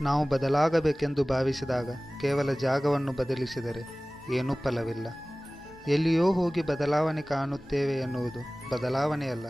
ನಾವು ಬದಲಾಗಬೇಕೆಂದು ಭಾವಿಸಿದಾಗ ಕೇವಲ ಜಾಗವನ್ನು ಬದಲಿಸಿದರೆ ಏನೂ ಫಲವಿಲ್ಲ. ಎಲ್ಲಿಯೋ ಹೋಗಿ ಬದಲಾವಣೆ ಕಾಣುತ್ತೇವೆ ಎನ್ನುವುದು ಬದಲಾವಣೆಯಲ್ಲ.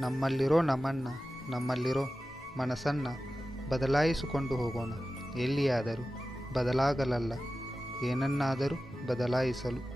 ನಮ್ಮಲ್ಲಿರೋ ನಮ್ಮನ್ನು ನಮ್ಮಲ್ಲಿರೋ ಮನಸ್ಸನ್ನು ಬದಲಾಯಿಸಿಕೊಂಡು ಹೋಗೋಣ. ಎಲ್ಲಿಯಾದರೂ ಬದಲಾಗಲಲ್ಲ. ಏನನ್ನಾದರೂ ಬದಲಾಯಿಸಲು.